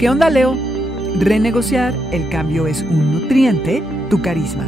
¿Qué onda, Leo? Renegociar, el cambio es un nutriente, tu carisma.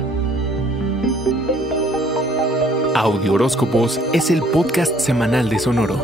Audio Horóscopos es el podcast semanal de Sonoro.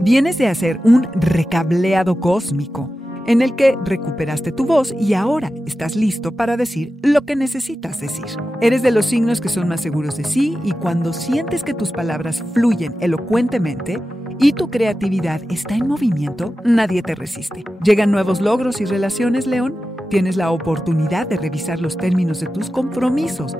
Vienes de hacer un recableado cósmico en el que recuperaste tu voz y ahora estás listo para decir lo que necesitas decir. Eres de los signos que son más seguros de sí y cuando sientes que tus palabras fluyen elocuentemente y tu creatividad está en movimiento, nadie te resiste. Llegan nuevos logros y relaciones, León. Tienes la oportunidad de revisar los términos de tus compromisos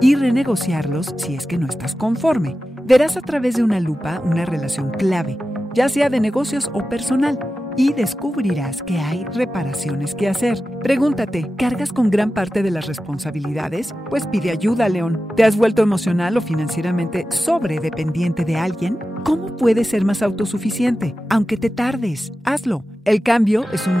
y renegociarlos si es que no estás conforme. Verás a través de una lupa una relación clave, ya sea de negocios o personal y descubrirás que hay reparaciones que hacer. Pregúntate, ¿cargas con gran parte de las responsabilidades? Pues pide ayuda, León. ¿Te has vuelto emocional o financieramente sobredependiente de alguien? ¿Cómo puedes ser más autosuficiente? Aunque te tardes, hazlo. El cambio es un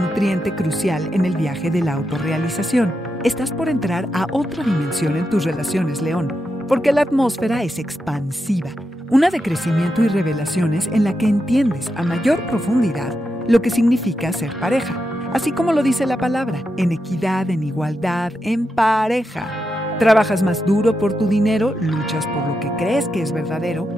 nutriente crucial en el viaje de la autorrealización. Estás por entrar a otra dimensión en tus relaciones, León, porque la atmósfera es expansiva, una de crecimiento y revelaciones en la que entiendes a mayor profundidad lo que significa ser pareja, así como lo dice la palabra, en equidad, en igualdad, en pareja. Trabajas más duro por tu dinero, luchas por lo que crees que es verdadero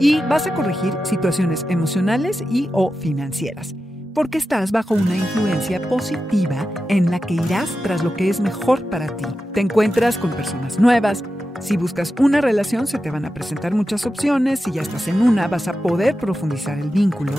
y vas a corregir situaciones emocionales y o financieras, porque estás bajo una influencia positiva en la que irás tras lo que es mejor para ti. Te encuentras con personas nuevas, si buscas una relación se te van a presentar muchas opciones, si ya estás en una vas a poder profundizar el vínculo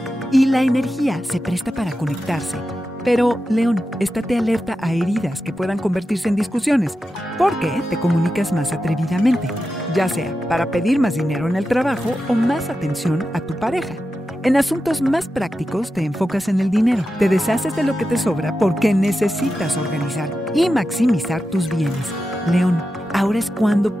y la energía se presta para conectarse. Pero, León, estate alerta a heridas que puedan convertirse en discusiones, porque te comunicas más atrevidamente, ya sea para pedir más dinero en el trabajo o más atención a tu pareja. En asuntos más prácticos te enfocas en el dinero, te deshaces de lo que te sobra porque necesitas organizar y maximizar tus bienes. León, ahora es cuando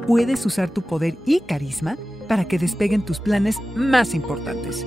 puedes usar tu poder y carisma para que despeguen tus planes más importantes.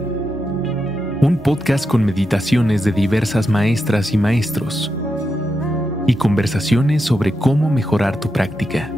Un podcast con meditaciones de diversas maestras y maestros y conversaciones sobre cómo mejorar tu práctica.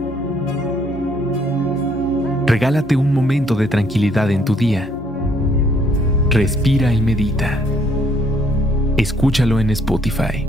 Regálate un momento de tranquilidad en tu día. Respira y medita. Escúchalo en Spotify.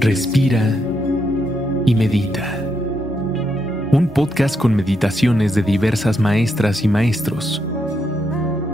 Respira y medita. Un podcast con meditaciones de diversas maestras y maestros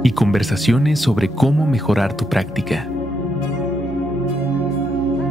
y conversaciones sobre cómo mejorar tu práctica.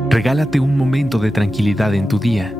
Regálate un momento de tranquilidad en tu día.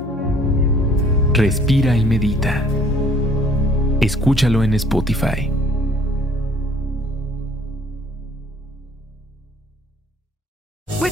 Respira y medita. Escúchalo en Spotify.